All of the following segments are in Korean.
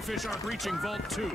Kingfish are breaching Vault 2.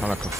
하나 컷.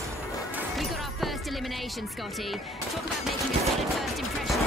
We got our first elimination, Scotty. Talk about making a solid first impression.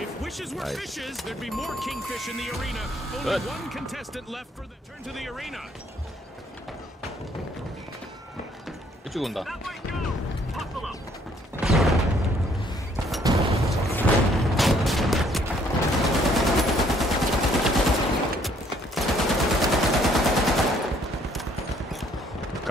If wishes were Nice. fishes, there'd be more Kingfish in the arena. Only Good. one contestant left for the turn to the arena. 이쪽 온다.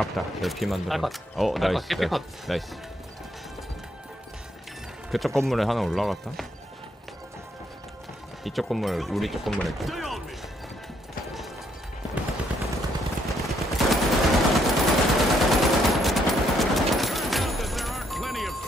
아깝다. 개피 만들어. 컷. 어할 나이스. 컷, 개피 컷. 나이스. 그쪽 건물에 하나 올라갔다. 이쪽 건물 우리 쪽 건물에 있고.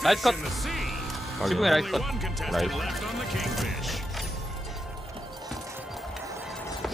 The sea. 지붕에 라이트 컷.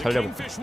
살려보. Kingfish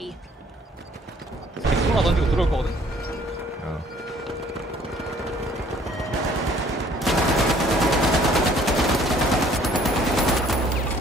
Way. 하나 던지고 들어올 거거든. 어.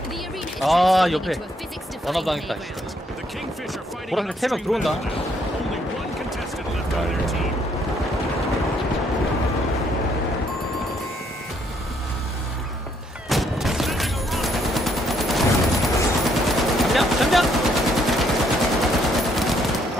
The arena is 아, transforming 옆에. into a physics-defying 원업 당했다. playground. The Kingfish are fighting 보라색 an 세명 upstream 들어온다. battle. Only one contestant left on their team.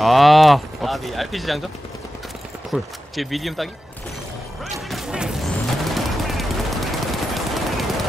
아 아비 RPG 장전. 쿨. 뒤에 미디움 따기.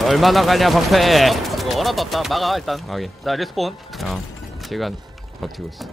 얼마나 가냐 방패. 이거 원화 떴다. 막아 일단. 확인. 나 리스폰. 어 시간 버티고 있어.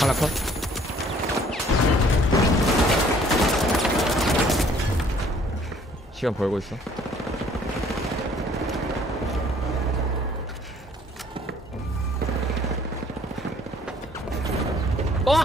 하나 컷. 시간 벌고 있어. 어!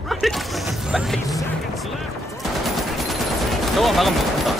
저거 막으면 됐다.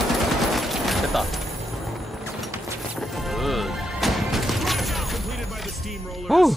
됐다. 오.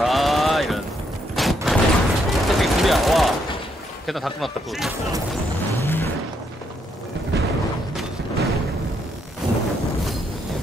아 이런. 저기 둘이야. 와. 계단 다 끊었다. 굿.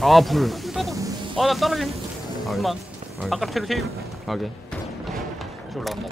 아 불. 아나 떨어짐. 확인. 그만. 바깥 체로 팀. 확인. 다시 올라간다.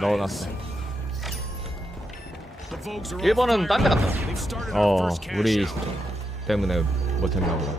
넣어놨어. The Vogues are on 1번은 딴 데. 갔다. 어 우리. 때문에 못했나 보다.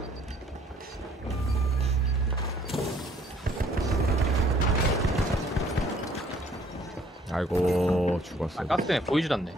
아이고 죽었어. 아, 가스 때문에 보이질 않네.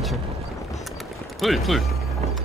1층. 둘, 둘.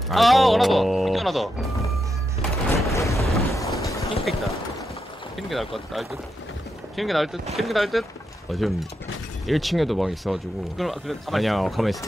아, 아이고. 하나 더. 핑크 하나 더. 핑크 있다. 튀는 게 나을 것 같아. 나을 듯. 튀는 게 나을 듯. 튀는 게 나을 듯. 어, 지금 1층에도 막 있어가지고. 그럼 그래 가만히. 아니야 어, 가만 있어.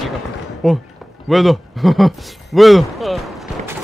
시간. 어 뭐야 너? 뭐야 너? 어.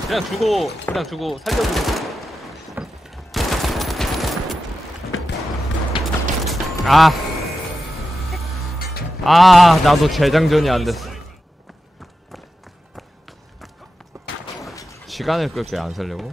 그냥 주고 그냥 주고 살려주고. 아. 아 나도 재장전이 안 됐어. 시간을 끌게 안 살려고?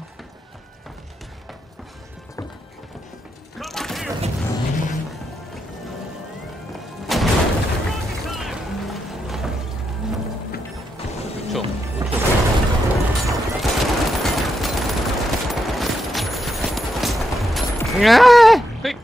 휙.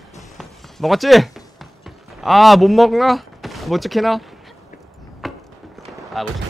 먹었지? 아 못 먹나? 못 지키나? 아 뭐지?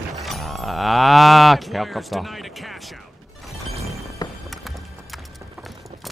아, 개 Players 아깝다. denied a cash out.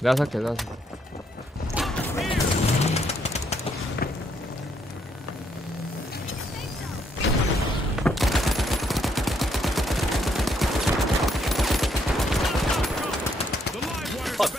내가 살게, 내가 살게.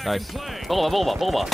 Play. 먹어봐 먹어봐 먹어봐.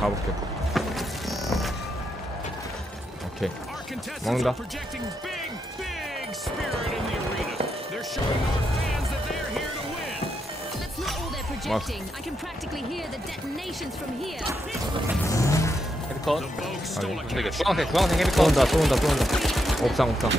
가볼게. contestants 먹는다. are projecting big, big spirit in the arena. They're showing our fans that they're here to win. Let's ejecting. I can practically hear the detonations from here. 헤비컷. The Vogue stole a 근데 이게 cash. 주황색, 주황색 또 헤비컷. 온다 또 온다 또 온다 옥상 옥상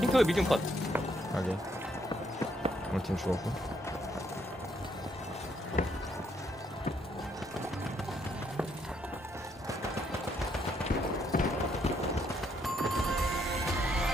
핑크 미디움 컷. 여기 우리 팀 죽었고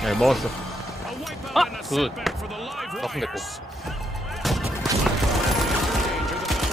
네 먹었어 A wipeout Ah, and a good. setback for the live Nothing that wires.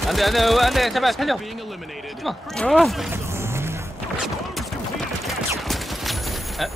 안 돼, 안 돼, 안 돼. 제발 살려. Being eliminated. 하지마. 아! Vogue's completed a cash out. 에?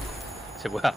쟤 뭐야?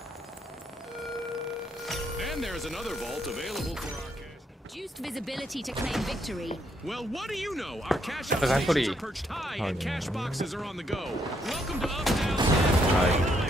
And there's another vault available for our cash. Reduced visibility to claim victory. Well, what do you know? Our cash out That's a stations story. are perched high Oh, and yeah. cash boxes are on the go. Welcome to Up, Down,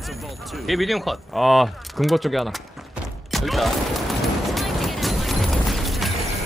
2. 얘 미디움 컷. 아 금고 쪽에 하나 여기 있다.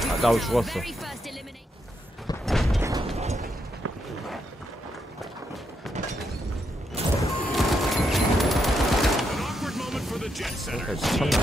아, 나 죽었어 setter. 미쳤나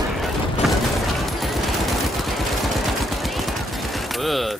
굿.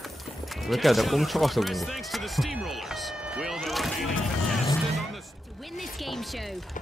왜 이렇게 내가 꼼쳐갔어 그거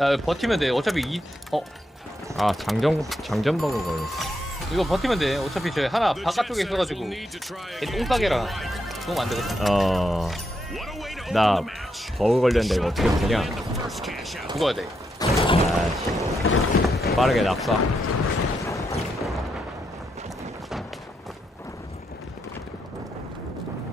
야, 버티면 돼. 어차피 이, 어, 아 장전 장전 버그 걸렸어 이거 버티면 돼. 어차피 저 하나 바깥쪽에 있어가지고. 똥싸개라. 그럼 안 되거든. 어... 나. 버그 걸렸는데 이거 어떻게 푸냐. 죽어야 돼. 아씨 빠르게 낙사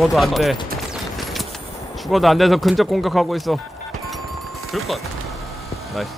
죽어도 안 돼 죽어도 안 돼서 근접 공격하고 있어 그럴 것. nice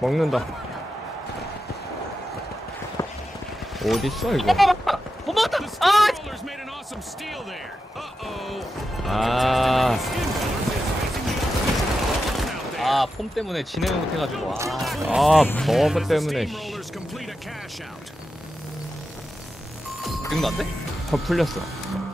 먹는다 어딨어 이거 못 먹었다! The 아! 아. 아, 폼 때문에 진행을 못해가지고. 아, 아 버그 때문에 씨. Steamrollers complete a cash out. 그 정도 안 돼? 더 풀렸어 아,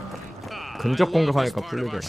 근접 공격하니까 풀리더라.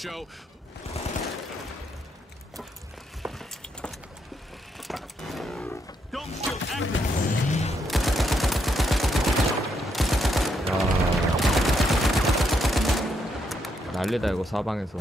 난리다 이거 사방에서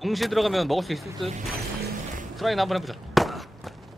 동시에 들어가면 먹을 수 있을 듯. try나 한번 해보자.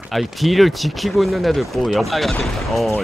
아이 뒤를 지키고 있는 애도 있고 옆 아, 이거 안 되겠다. 어,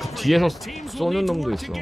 그 뒤에서 쏘는 놈도 있어.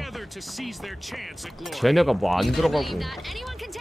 쟤네가 뭐 안 들어가고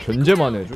견제만. 해줘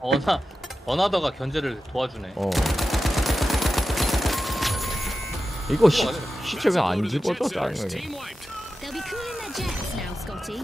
어나, 어나더가 견제를 도와주네. 어 이거 시. 시체 왜 안 집어져 setters. 짜증나게 Team wiped. They'll be cooling their jets now, Scotty.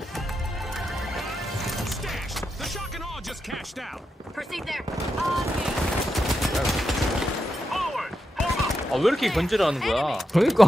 Stash. The shock and awe just cashed out. Proceed there. Forward. Form up. 아, 왜 이렇게 견제를 하는 거야? 그러니까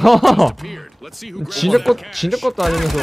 Appeared. Let's see who grabs 지네 that 것 cash. 지네 것도 아니면서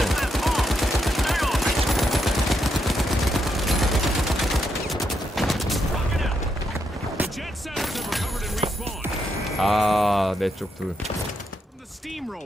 아 내 쪽 둘.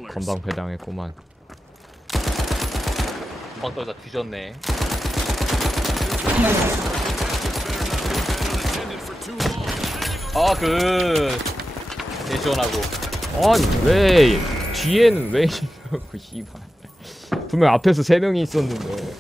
건방 배당했구만 금방 떨다 뒤졌네. 아, 그. 개 시원하고. 아니 왜 뒤에는 왜 이러고 씨발 분명 앞에서 세 명이 있었는데